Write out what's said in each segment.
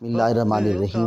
रहीम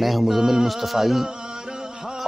मैं हूँ मुजमिल मुस्तफ़ाई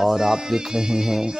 और आप देख रहे हैं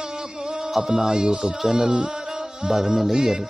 अपना यूट्यूब चैनल बज़म नैयर।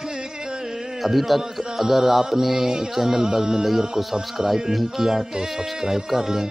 अभी तक अगर आपने चैनल बज़म नैयर को सब्सक्राइब नहीं किया तो सब्सक्राइब कर लें,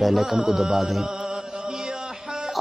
बेल आइकन को दबा दें।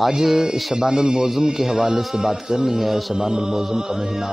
आज शबानुलमोज़म के हवाले से बात करनी है। शबानुलमोज़म का महीना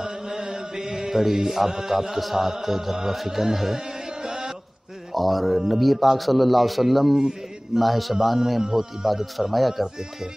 बड़ी आबताब के साथ जलवा फिगन है। और नबी पाक सल्लल्लाहु अलैहि वसल्लम माह शबान में बहुत इबादत फरमाया करते थे।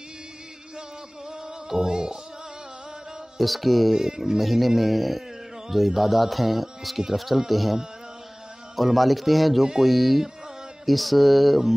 तो इसके महीने में जो इबादत हैं, उसकी तरफ़ चलते हैं उलमा लिखते हैं जो कोई इस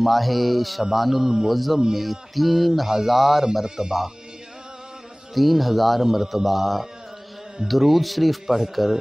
माह शबानमज़म में तीन हज़ार मरतबा, तीन हज़ार मरतबा दरूद शरीफ पढ़कर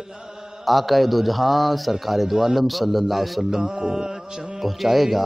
आकाए दो जहाँ सरकार दो आलम को पहुँचाएगा।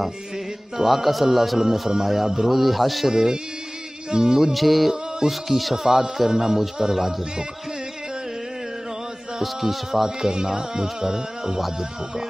तो आका अलैहि वसल्लम ने फरमाया बरोज़ हशर, मुझे उसकी शफात करना मुझ पर वाजिब होगा। उसकी शफात करना मुझ पर वाजिब होगा।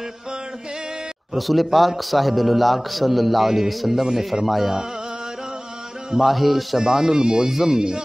रसूल पाक साहिब सल्लल्लाहु अलैहि वसल्लम ने फरमाया, माह शबानुलमोज़म में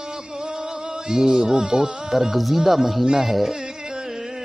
ये वो बहुत दरगजीदा महीना है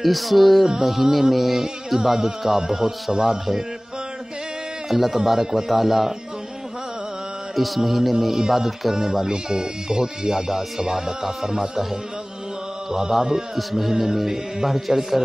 इस महीने में इबादत का बहुत सवाब है। अल्लाह तबारक व ताली इस महीने में इबादत करने वालों को बहुत ज़्यादा सवाब अता फरमाता है। तो अब आप इस महीने में बढ़ चढ़ कर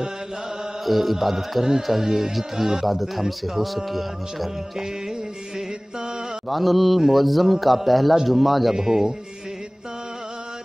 इबादत करनी चाहिए, जितनी इबादत हमसे हो सके हमें करनी चाहिए। बानुलमज़म का पहला जुम्मा जब हो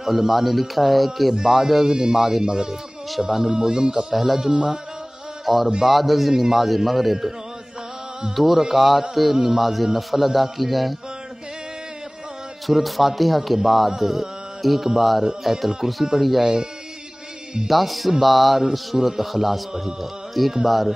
ने लिखा है कि बाद नमाज़ मगरब शबानमज़म का पहला जुम्मा और बाद नमाज़ मगरब दो रकात नमाज़ नफल अदा की जाए। सूरत फातिहा के बाद एक बार ऐतल कुर्सी पढ़ी जाए, दस बार सूरत अखलास पढ़ी जाए। एक बार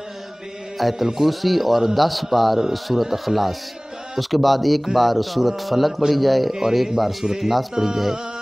ऐतल कुर्सी और दस बार सूरत अखलास। उसके बाद एक बार सूरत फलक पढ़ी जाए और एक बार सूरत नास पढ़ी जाए।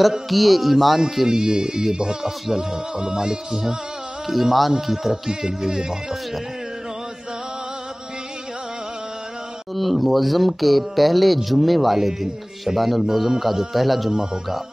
तरक्की ईमान के लिए ये बहुत अफजल है। और लिखते हैं कि ईमान की तरक्की के लिए ये बहुत अफजल है। मुज़म के पहले जुम्मे वाले दिन शबानमज़म का जो पहला जुम्मा होगा,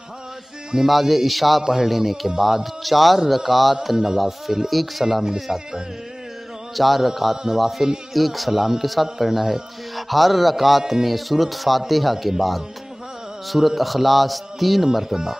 नमाज़ इशा पढ़ लेने के बाद चार रकात नवाफिल एक सलाम के साथ पढ़ने चार रकात नवाफिल एक सलाम के साथ पढ़ना है। हर रकात में सूरत फातिहा के बाद सूरत अखलास तीन मरतबा।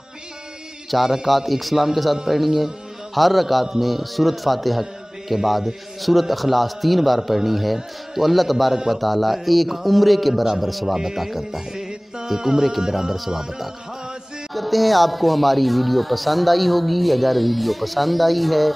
चार रकात एक सलाम के साथ पढ़नी है। हर रकात में सूरत फातह के बाद सूरत अखलास तीन बार पढ़नी है। तो अल्लाह तबारक व ताली एक उम्र के बराबर सवाब अता करता है। एक उम्र के बराबर सवाब अता करता है। करते हैं, आपको हमारी वीडियो पसंद आई होगी। अगर वीडियो पसंद आई है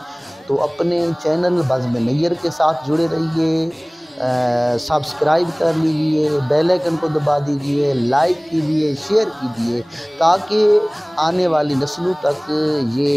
तो अपने चैनल बज़म नैयर के साथ जुड़े रहिए। सब्सक्राइब कर लीजिए बेल आइकन को दबा दीजिए लाइक कीजिए शेयर कीजिए, ताकि आने वाली नस्लों तक ये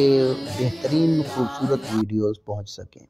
बेहतरीन, खूबसूरत वीडियोस पहुँच सकें।